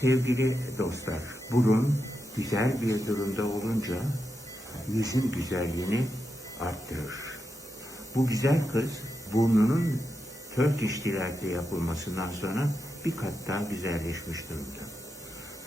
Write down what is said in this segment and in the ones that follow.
Sevgili dostlar, burun güzel bir durumda olunca yüzün güzelliğini arttırır. Bu güzel kız burnunun Turkish Delight'le yapılmasından sonra bir kat daha güzelleşmiş durumda.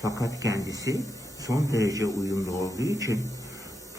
Fakat kendisi son derece uyumlu olduğu için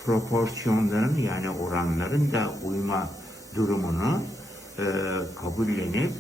proporsiyonların yani oranların da uyma durumunu e, kabullenip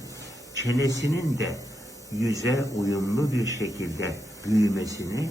çenesinin de yüze uyumlu bir şekilde büyümesini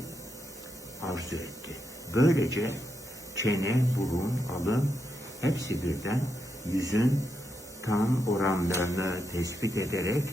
arzu etti. Böylece çene, burun, alın hepsi birden yüzün tam oranlarını tespit ederek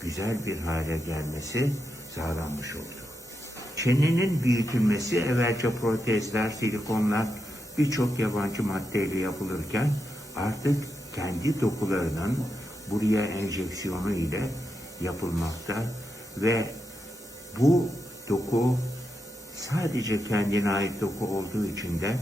güzel bir hale gelmesi sağlanmış oldu. Çenenin büyütülmesi evvelce protezler, silikonlar birçok yabancı maddeyle yapılırken artık kendi dokularının buraya enjeksiyonu ile yapılmakta ve bu doku sadece kendine ait doku olduğu için de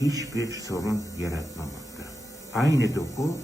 hiçbir sorun yaratmamakta. Aynı doku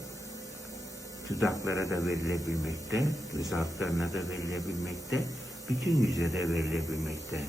dudaklara da verilebilmekte, göz altlarına da verilebilmekte, bütün yüze de verilebilmekte.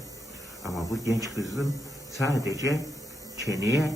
Ama bu genç kızın sadece çeneye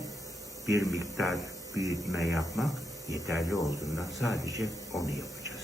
bir miktar büyütme yapmak yeterli olduğundan sadece onu yapacak.